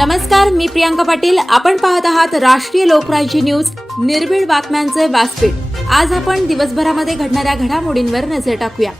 नमस्कार मी प्रियांका पाटील. आपण पाहत आहात राष्ट्रीय लोकराज्य न्यूज. निर्भीड बातम्यांचे व्यासपीठ. आज आपण दिवसभरामध्ये घडणाऱ्या घडामोडींवर नजर टाकूया.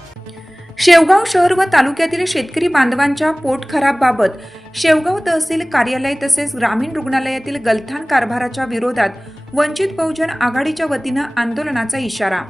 शेवगाव शहर व तालुक्यातील शेतकरी बांधवांच्या पोट खराब बाबत शेवगाव तहसील कार्यालय तसेच ग्रामीण रुग्णालयातील गलथान कारभाराच्या विरोधात वंचित बहुजन आघाडीच्या वतीनं आंदोलनाचा इशारा.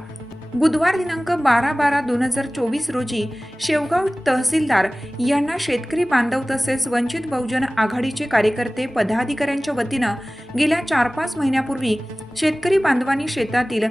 बुधवार दिनांक बारा बारा दोन हजार चोवीस रोजी शेवगाव तहसीलदार यांना शेतकरी बांधव तसेच वंचित बहुजन आघाडीचे कार्यकर्ते पदाधिकाऱ्यांच्या वतीनं गेल्या चार पाच महिन्यापूर्वी शेतकरी बांधवांनी शेतातील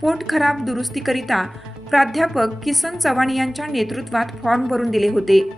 पोटखराब दुरुस्तीकरिता प्राध्यापक किसन चव्हाण यांच्या नेतृत्वात फॉर्म भरून दिले होते.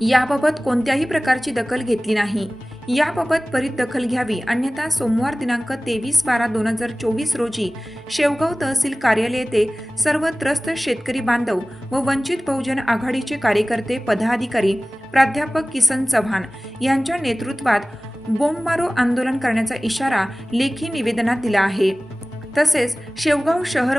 याबाबत कोणत्याही प्रकारची दखल घेतली नाही. याबाबत त्वरित दखल घ्यावी. अन्यथा सोमवार दिनांक तेवीस बारा दोन हजार चोवीस रोजी शेवगाव तहसील कार्यालय येथे सर्व त्रस्त शेतकरी बांधव व वंचित बहुजन आघाडीचे कार्यकर्ते पदाधिकारी प्राध्यापक किसन चव्हाण यांच्या नेतृत्वात बोंबमारो आंदोलन करण्याचा इशारा लेखी निवेदनात दिला आहे. तसेच शेवगाव शहर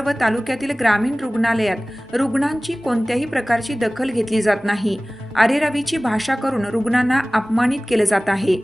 व तालुक्यातील ग्रामीण रुग्णालयात रुग्णांची कोणत्याही प्रकारची दखल घेतली जात नाही. आरेरावीची भाषा करून रुग्णांना अपमानित केलं जात आहे.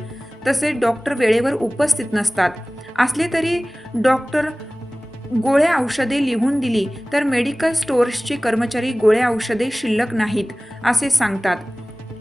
तसेच डॉक्टर वेळेवर उपस्थित नसतात. असले तरी डॉक्टर गोळ्या औषधे लिहून दिली तर मेडिकल स्टोअर्सचे कर्मचारी गोळ्या औषधे शिल्लक नाहीत असे सांगतात.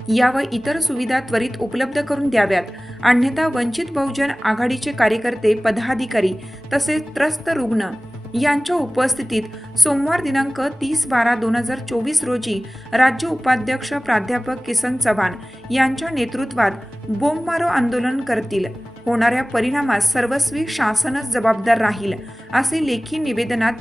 या व इतर सुविधा त्वरित उपलब्ध करून द्याव्यात. अन्यथा वंचित बहुजन आघाडीचे कार्यकर्ते पदाधिकारी तसेच त्रस्त रुग्ण यांच्या उपस्थितीत सोमवार दिनांक तीस बारा दोन हजार चोवीस रोजी राज्य उपाध्यक्ष प्राध्यापक किसन चव्हाण यांच्या नेतृत्वात बोंबमारो आंदोलन करतील. होणाऱ्या परिणामास सर्वस्वी शासनच जबाबदार राहील असे लेखी निवेदनात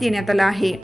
देण्यात आलं आहे.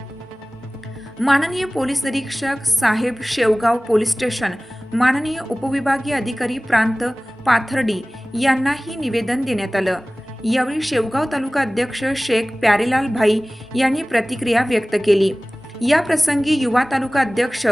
माननीय पोलीस निरीक्षक साहेब शेवगाव पोलीस स्टेशन माननीय उपविभागीय अधिकारी प्रांत पाथर्डी यांनाही निवेदन देण्यात आलं. यावेळी शेवगाव तालुका अध्यक्ष शेख प्यारेलाल भाई यांनी प्रतिक्रिया व्यक्त केली. या प्रसंगी युवा तालुका अध्यक्ष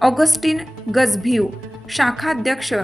ऑगस्टिन गजभिव शाखा अध्यक्ष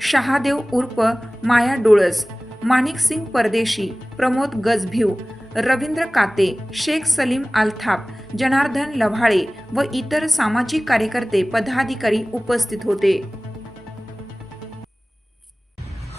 शहादेव उर्फ माया डोळस माणिकसिंग परदेशी प्रमोद गजभिव रवींद्र काते शेख सलीम आलथाप जनार्दन लव्हाळे व इतर सामाजिक कार्यकर्ते पदाधिकारी उपस्थित होते.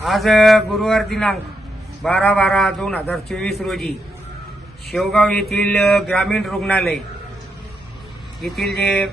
आज गुरुवार दिनांक बारा बारा दोन हजार चोवीस रोजी शेवगाव येथील ग्रामीण रुग्णालय येथील जे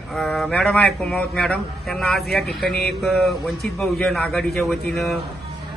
मॅडम आहे कुमावत मॅडम त्यांना आज या ठिकाणी एक वंचित बहुजन आघाडीच्या वतीनं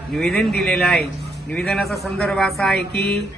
निवेदन दिलेलं आहे. निवेदनाचा संदर्भ असा आहे की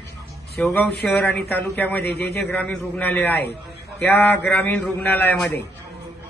शेवगाव शहर आणि तालुक्यामध्ये जे जे ग्रामीण रुग्णालय आहे त्या ग्रामीण रुग्णालयामध्ये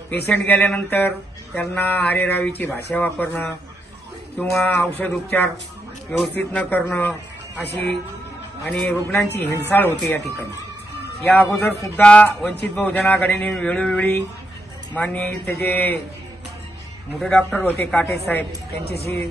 पेशंट गेल्यानंतर त्यांना आरेरावीची भाषा वापरणं किंवा औषध उपचार व्यवस्थित न करणं अशी आणि रुग्णांची हिंसाळ होते या ठिकाणी. या अगोदर सुद्धा वंचित बहुजन आघाडीने वेळोवेळी माननीय त्याचे जे मोठे डॉक्टर होते काटे साहेब त्यांच्याशी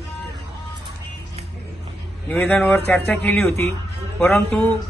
निवेदनावर चर्चा केली होती. परंतु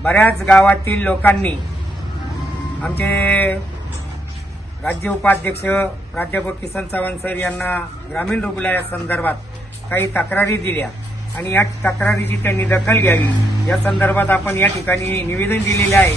बऱ्याच गावातील लोकांनी आमचे राज्य उपाध्यक्ष प्राध्यापक किसन चव्हाण सर यांना ग्रामीण रुग्णालयासंदर्भात काही तक्रारी दिल्या आणि या तक्रारीची त्यांनी दखल घ्यावी. या संदर्भात आपण या ठिकाणी निवेदन दिलेले आहे.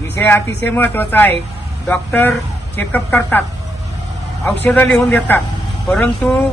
विषय अतिशय महत्त्वाचा आहे. डॉक्टर चेकअप करतात. औषधं लिहून देतात. परंतु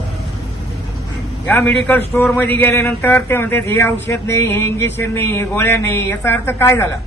या मेडिकल स्टोअरमध्ये गेल्यानंतर ते म्हणतात हे औषध नाही हे इंजेक्शन नाही हे गोळ्या नाही. याचा अर्थ काय झाला?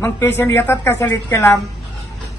मग पेशंट येतात कशाला इतक्या लांब?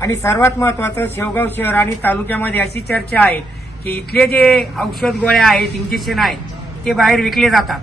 आणि सर्वात महत्वाचं शेवगाव शहर आणि तालुक्यामध्ये अशी चर्चा आहे की इथले जे औषध गोळ्या आहेत इंजेक्शन आहेत ते बाहेर विकले जातात.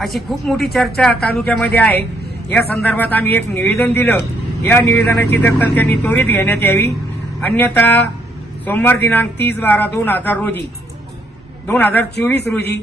अशी खूप मोठी चर्चा तालुक्यामध्ये आहे. या संदर्भात आम्ही एक निवेदन दिलं. या निवेदनाची दखल त्यांनी त्वरित घेण्यात यावी. अन्यथा सोमवार दिनांक तीस बारा दोन हजार रोजी दोन हजार चोवीस रोजी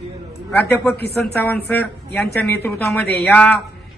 प्राध्यापक किसन चव्हाण सर यांच्या नेतृत्वामध्ये या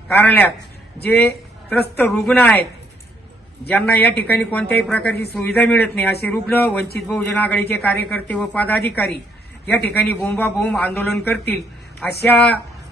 कार्यालयात जे त्रस्त रुग्ण आहेत ज्यांना या ठिकाणी कोणत्याही प्रकारची सुविधा मिळत नाही असे रुग्ण वंचित बहुजन आघाडीचे कार्यकर्ते व पदाधिकारी या ठिकाणी बोंबाबोंब आंदोलन करतील अशा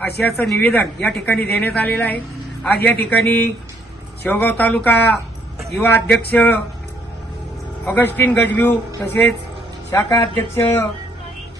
अशाचं निवेदन या ठिकाणी देण्यात आलेलं आहे. आज या ठिकाणी शेवगाव तालुका युवा अध्यक्ष ऑगस्टिन गजब्यू तसेच शाखा अध्यक्ष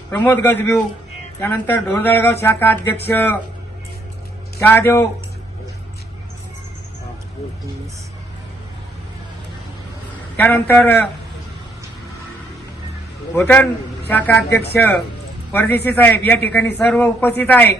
प्रमोद गजब्यू त्यानंतर ढोरदळगाव शाखा अध्यक्ष शहादेव त्यानंतर भोटन शाखा अध्यक्ष परदेशी साहेब या ठिकाणी सर्व उपस्थित आहे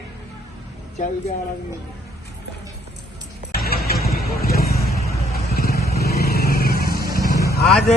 आज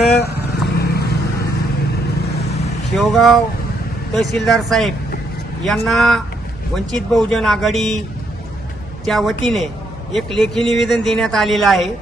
शेवगाव तहसीलदार साहेब यांना वंचित बहुजन आघाडीच्या वतीने एक लेखी निवेदन देण्यात आलेलं आहे.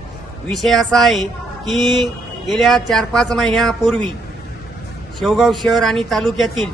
विषय असा आहे की गेल्या चार पाच महिन्यापूर्वी शेवगाव शहर आणि तालुक्यातील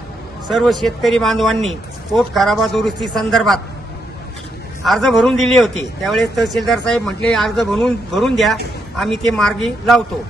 सर्व शेतकरी बांधवांनी पोट खराबा दुरुस्ती संदर्भात अर्ज भरून दिले होते. त्यावेळेस तहसीलदार साहेब म्हटले अर्ज भरून भरून द्या आम्ही ते मार्गी लावतो.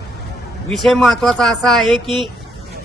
विषय महत्त्वाचा असा आहे की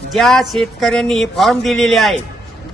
ज्या शेतकऱ्यांनी फॉर्म दिलेले आहेत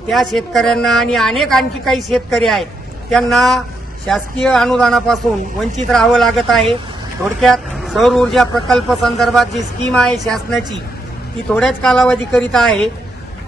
त्या शेतकऱ्यांना आणि अनेक आणखी काही शेतकरी आहेत त्यांना शासकीय अनुदानापासून वंचित राहावं लागत आहे. थोडक्यात सौर ऊर्जा प्रकल्प संदर्भात जी स्कीम आहे शासनाची ती थोड्याच कालावधीकरिता आहे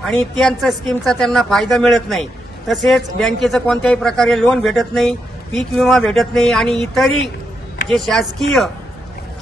आणि त्यांचं स्कीमचा त्यांना फायदा मिळत नाही. तसेच बँकेचं कोणत्याही प्रकारे लोन भेटत नाही पीक विमा भेटत नाही आणि इतरही जे शासकीय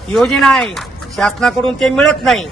योजना आहे शासनाकडून ते मिळत नाही.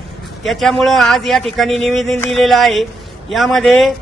त्याच्यामुळं आज या ठिकाणी निवेदन दिलेलं आहे. यामध्ये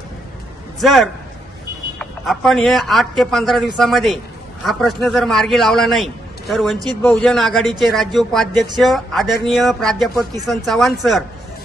जर आपण हे आठ ते पंधरा दिवसामध्ये हा प्रश्न जर मार्गी लावला नाही तर वंचित बहुजन आघाडीचे राज्य उपाध्यक्ष आदरणीय प्राध्यापक किसन चव्हाण सर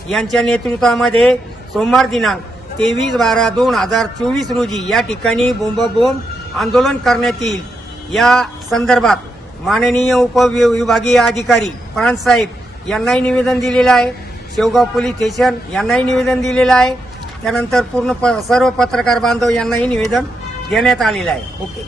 यांच्या नेतृत्वामध्ये सोमवार दिनांक तेवीस बारा दोन हजार चोवीस रोजी या ठिकाणी बोंबबोंब आंदोलन करण्यात येईल. या संदर्भात माननीय उपविभागीय अधिकारी प्रांतसाहेब यांनाही निवेदन दिलेलं आहे. शेवगाव पोलीस स्टेशन यांनाही निवेदन दिलेलं आहे. त्यानंतर पूर्ण प- सर्व पत्रकार बांधव यांनाही निवेदन देण्यात आलेलं आहे. ओके.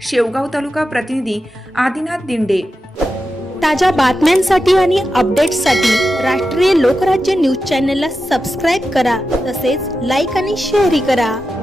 शेवगाव तालुका प्रतिनिधी आदिनाथ दिंडे. ताज्या बातम्यांसाठी आणि अपडेट्ससाठी राष्ट्रीय लोकराज्य न्यूज चॅनलला सबस्क्राईब करा. तसेच लाईक आणि शेअरही करा.